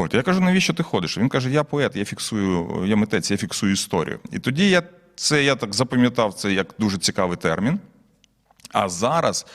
От, я кажу, навіщо ти ходиш? Він каже: я поет, я фіксую, я митець, я фіксую історію. І тоді я це я так запам'ятав це як дуже цікавий термін. А зараз,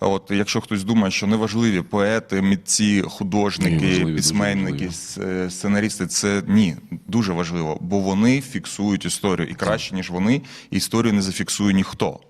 от якщо хтось думає, що неважливі поети, митці, Ні, художники, важливі, письменники, важливі. е, сценарісти, це ні, дуже важливо, бо вони фіксують історію. І краще, ніж вони, історію не зафіксує ніхто.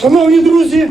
Шановні друзі,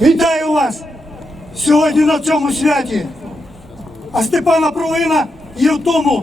вітаю вас сьогодні на цьому святі. А Степана Провина є в тому,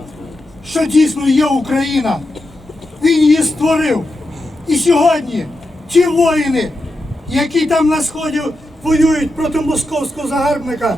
що дійсно є Україна. Він її створив. І сьогодні ті воїни, які там на сході воюють проти московського загарбника,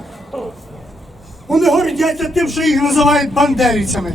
вони гордяться тим, що їх називають бандерівцями.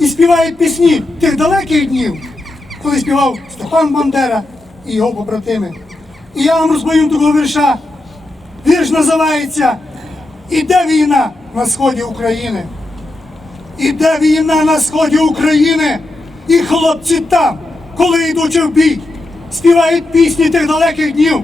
І співають пісні тих далеких днів, коли співав Степан Бандера і його побратими. І я вам розповім такого вірша. Вірш називається Іде війна на сході України. Іде війна на сході України, і хлопці там, коли йдучи в бій, співають пісні тих далеких днів,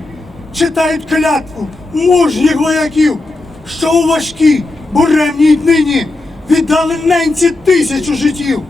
читають клятву мужніх вояків, що у важкій буремній днині віддали ненці тисячу життів,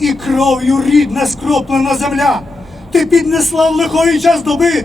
і кров'ю рідна скроплена земля, ти піднесла в лихої час доби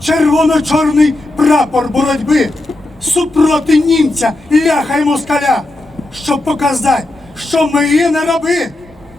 червоно-чорний прапор боротьби супроти німця, ляха й москаля, щоб показати, що ми є не раби,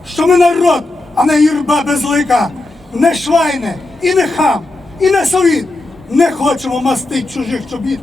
що ми народ, а не юрба безлика, не швайне і не хам, і не совіт. Не хочемо мастить чужих чобіт.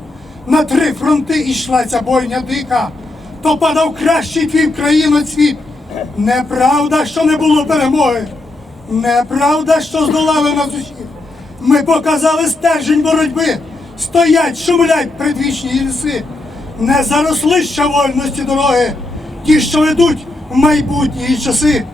На три фронти ішла ця бойня дика, то падав кращий твій країну цвіт. Неправда, що не було перемоги. Неправда, що здолали нас усіх. Ми показали стержень боротьби. Стоять, шумлять предвічні ліси. Не заросли ще вольності дороги. Ті, що ведуть в майбутні часи.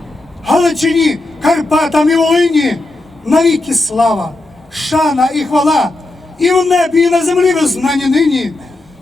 Галичині, Карпатам і Волині. Навіки слава, шана і хвала. І в небі, і на землі ви знані нині.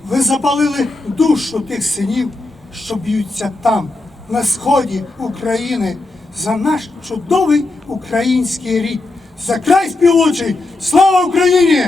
Ви запалили душу тих синів, що б'ються там, на сході України, за наш чудовий український рід. За край співучий! Слава Україні!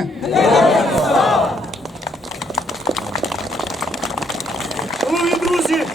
Шановні друзі,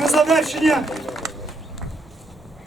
на завершення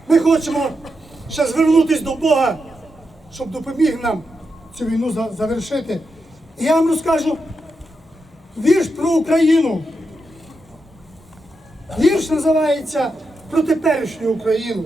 ми хочемо ще звернутися до Бога, щоб допоміг нам цю війну завершити. І я вам розкажу вірш про Україну. Вірш називається про теперішню Україну.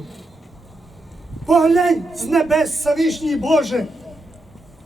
Поглянь з небес Всевишній Боже,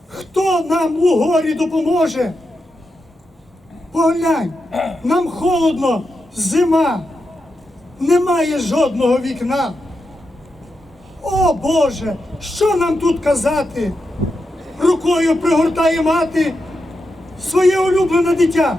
хто нам у горі допоможе? Поглянь, нам холодно, зима, немає жодного вікна. О Боже, що нам тут казати? Рукою пригортає мати своє улюблене дитя.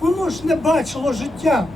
Воно ж не бачило життя.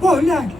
Поглянь,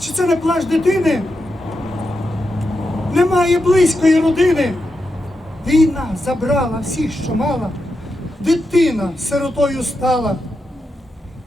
чи це не плач дитини? Немає близької родини. Війна забрала всіх, що мала. Дитина сиротою стала.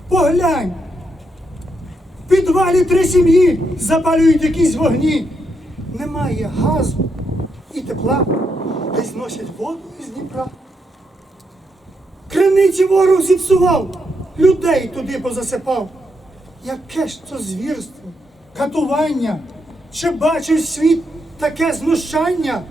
Поглянь. В підвалі три сім'ї запалюють якісь вогні. Немає газу і тепла. Десь носять воду із Дніпра. Криниці ворог зіпсував, людей туди позасипав. Яке ж це звірство, катування? Чи бачив світ таке знущання?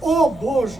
О Боже,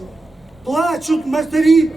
плачуть матері,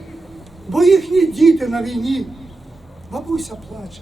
бо їхні діти на війні. Бабуся плаче,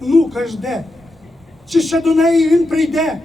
внука жде, чи ще до неї він прийде.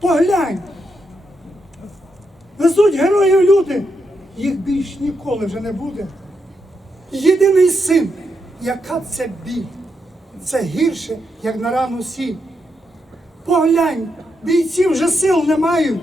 Поглянь, везуть героїв люди, їх більш ніколи вже не буде. Єдиний син, яка це біль, це гірше, як на рану сіль. Поглянь, бійці вже сил не мають.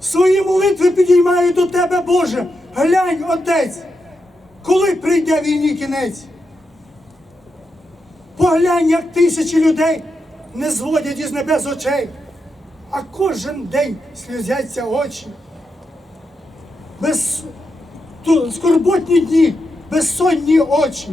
Свої молитви підіймають до тебе, Боже. Глянь, отець, коли прийде війні кінець. Поглянь, як тисячі людей не зводять із небес очей, а кожен день сльозяться очі. Без скорботні дні, безсонні очі.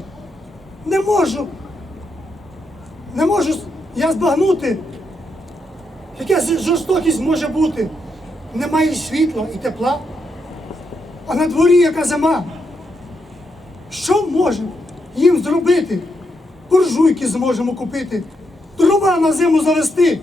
Не можу, не можу я збагнути, яка жорстокість може бути. Немає світла і тепла, а на дворі яка зима. Що може їм зробити? буржуйки зможемо купити, дрова на зиму завести.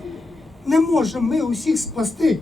Не можемо ми усіх спасти.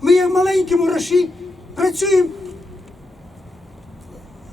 Ми, як маленькі мураші, працюємо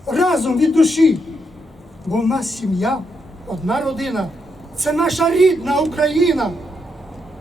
разом від душі. Бо в нас сім'я, одна родина. Це наша рідна Україна.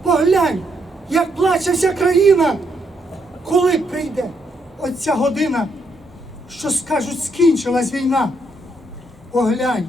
Поглянь, як плаче вся країна, коли прийде оця година, що скажуть, скінчилась війна. Поглянь,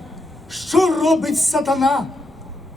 що робить сатана,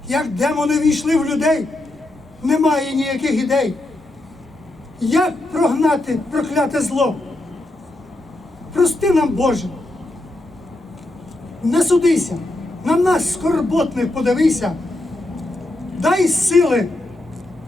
як демони війшли в людей, немає ніяких ідей. Як прогнати прокляте зло? Прости нам, Боже, не судися, на нас скорботних подивися, дай сили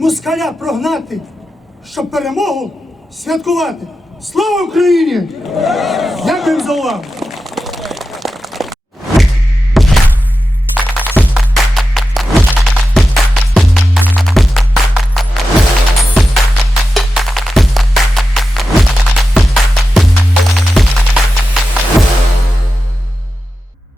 москаля прогнати, щоб перемогу святкувати. Слава Україні! Дякую за увагу!